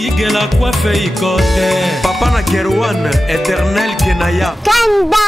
igela coiffe ikote papa na kerwan éternel kenaya. Kanda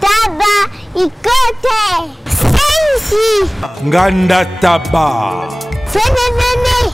taba ikote. Sensi nganda taba. Fenefene.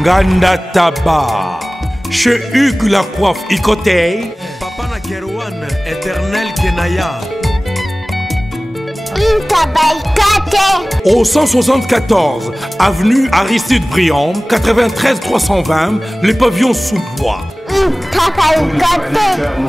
Nganda taba. Chez Hugues la coiffe Icotey papa na kerwan éternel kenaya. ikote au 174 avenue Aristide Briand 93 320 les pavillons sous bois.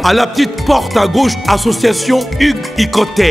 À la petite porte à gauche association Hugues ikote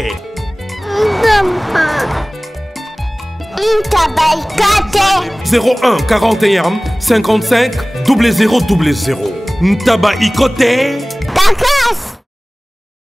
01 41 55 00 00 Ntaba Icotey takas